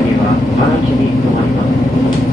にはランチに止まります。